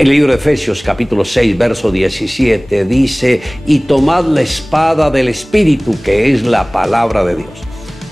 El libro de Efesios capítulo 6, verso 17 dice, y tomad la espada del Espíritu, que es la palabra de Dios.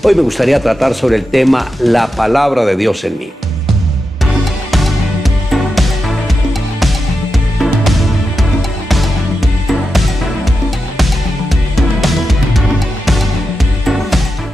Hoy me gustaría tratar sobre el tema la palabra de Dios en mí.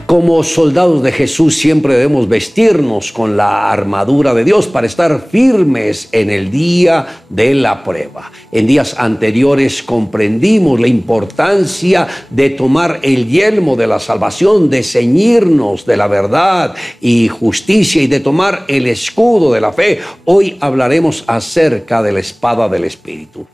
Como soldados de Jesús siempre debemos vestirnos con la armadura de Dios para estar firmes en el día de la prueba. En días anteriores comprendimos la importancia de tomar el yelmo de la salvación, de ceñirnos de la verdad y justicia y de tomar el escudo de la fe. Hoy hablaremos acerca de la espada del Espíritu,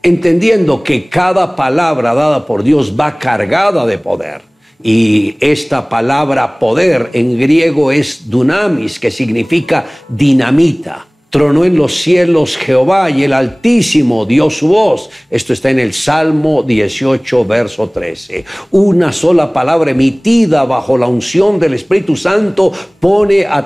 entendiendo que cada palabra dada por Dios va cargada de poder. Y esta palabra poder en griego es dunamis, que significa dinamita. Tronó en los cielos Jehová y el Altísimo dio su voz. Esto está en el Salmo 18, verso 13. Una sola palabra emitida bajo la unción del Espíritu Santo pone a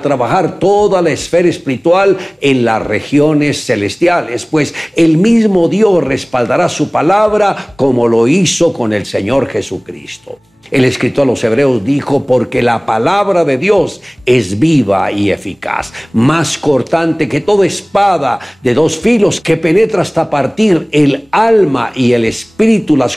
trabajar toda la esfera espiritual en las regiones celestiales, pues el mismo Dios respaldará su palabra como lo hizo con el Señor Jesucristo. El escritor a los hebreos dijo, porque la palabra de Dios es viva y eficaz, más cortante que toda espada de dos filos que penetra hasta partir el alma y el espíritu, las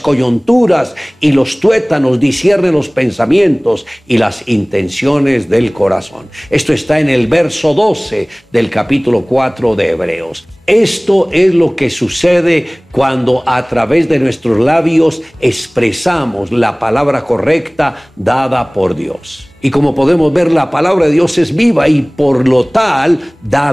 coyunturas y los tuétanos, discierne los pensamientos y las intenciones del corazón. Esto está en el verso 12 del capítulo 4 de Hebreos. Esto es lo que sucede cuando a través de nuestros labios expresamos la palabra correcta dada por Dios. Y como podemos ver, la palabra de Dios es viva y por lo tal da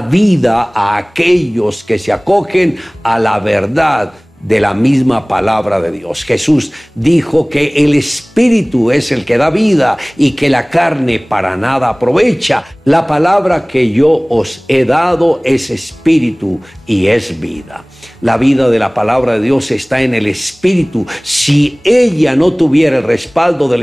vida a aquellos que se acogen a la verdad de la misma palabra de Dios. Jesús dijo que el Espíritu es el que da vida y que la carne para nada aprovecha. La palabra que yo os he dado es Espíritu y es vida. La vida de la palabra de Dios está en el Espíritu. Si ella no tuviera el respaldo del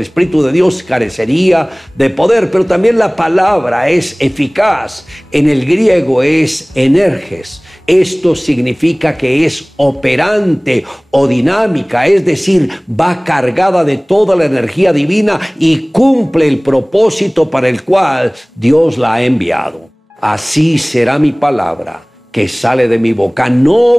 Espíritu de Dios, carecería de poder. Pero también la palabra es eficaz. En el griego es energes esto significa que es operante o dinámica, es decir, va cargada de toda la energía divina y cumple el propósito para el cual Dios la ha enviado. Así será mi palabra que sale de mi boca no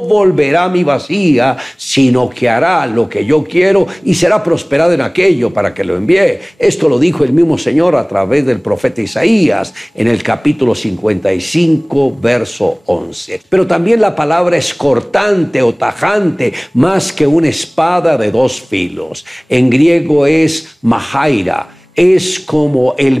volverá mi vacía, sino que hará lo que yo quiero y será prosperado en aquello para que lo envíe. Esto lo dijo el mismo Señor a través del profeta Isaías en el capítulo 55, verso 11. Pero también la palabra es cortante o tajante, más que una espada de dos filos. En griego es mahaira es como el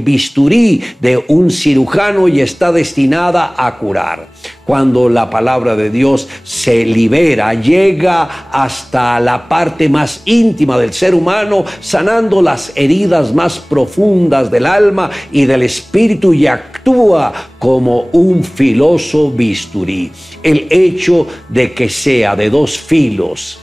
bisturí de un cirujano y está destinada a curar. Cuando la palabra de Dios se libera, llega hasta la parte más íntima del ser humano, sanando las heridas más profundas del alma y del espíritu y actúa como un filoso bisturí. El hecho de que sea de dos filos,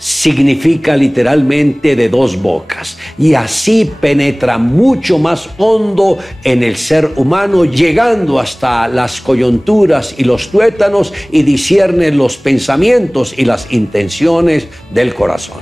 significa literalmente de dos bocas y así penetra mucho más hondo en el ser humano llegando hasta las coyunturas y los tuétanos y discierne los pensamientos y las intenciones del corazón.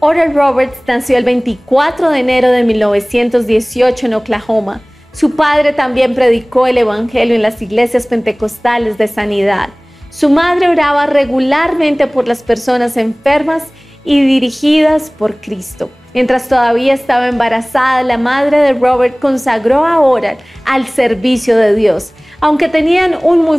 Oral Roberts nació el 24 de enero de 1918 en Oklahoma. Su padre también predicó el Evangelio en las iglesias pentecostales de sanidad. Su madre oraba regularmente por las personas enfermas y dirigidas por Cristo. Mientras todavía estaba embarazada, la madre de Robert consagró a Oral al servicio de Dios. Aunque tenían un muy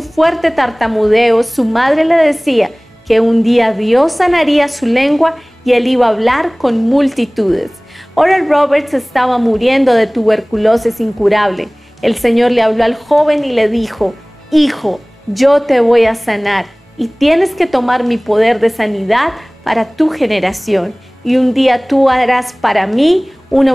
fuerte tartamudeo, su madre le decía que un día Dios sanaría su lengua y él iba a hablar con multitudes. Oral Roberts estaba muriendo de tuberculosis incurable. El Señor le habló al joven y le dijo, Hijo, yo te voy a sanar y tienes que tomar mi poder de sanidad para tu generación. Y un día tú harás para mí una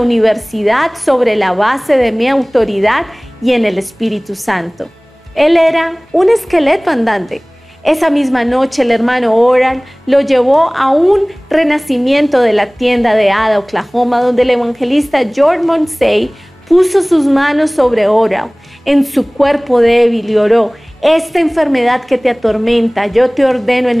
universidad sobre la base de mi autoridad y en el Espíritu Santo. Él era un esqueleto andante. Esa misma noche el hermano Oral lo llevó a un renacimiento de la tienda de Ada, Oklahoma, donde el evangelista George Monsey puso sus manos sobre Oral en su cuerpo débil y oró esta enfermedad que te atormenta, yo te ordeno en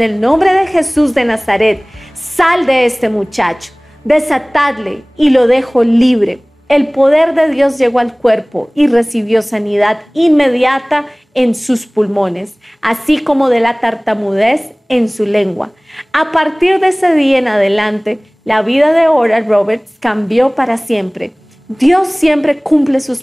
el nombre de Jesús de Nazaret, sal de este muchacho, desatadle y lo dejo libre. El poder de Dios llegó al cuerpo y recibió sanidad inmediata en sus pulmones, así como de la tartamudez en su lengua. A partir de ese día en adelante, la vida de Oral Roberts cambió para siempre. Dios siempre cumple sus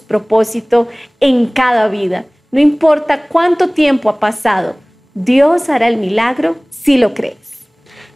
propósitos en cada vida. No importa cuánto tiempo ha pasado, Dios hará el milagro si lo crees.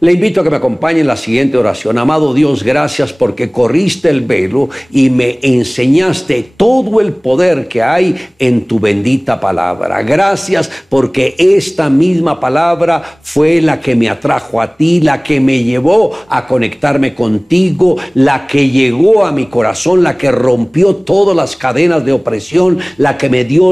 Le invito a que me acompañe en la siguiente oración. Amado Dios, gracias porque corriste el velo y me enseñaste todo el poder que hay en tu bendita palabra. Gracias porque esta misma palabra fue la que me atrajo a ti, la que me llevó a conectarme contigo, la que llegó a mi corazón, la que rompió todas las cadenas de opresión, la que me dio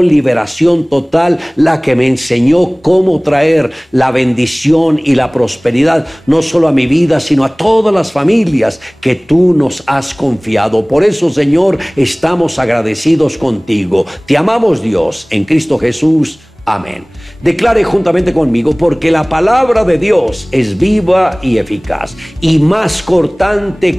liberación total, la que me enseñó cómo traer la bendición y la prosperidad no solo a mi vida, sino a todas las familias que tú nos has confiado. Por eso, Señor, estamos agradecidos contigo. Te amamos, Dios, en Cristo Jesús. Amén. Declare juntamente conmigo, porque la palabra de Dios es viva y eficaz, y más cortante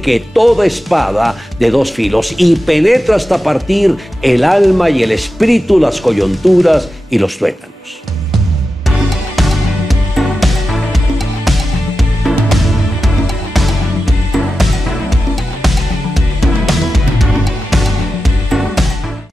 que toda espada de dos filos, y penetra hasta partir el alma y el espíritu, las coyunturas y los tuétanos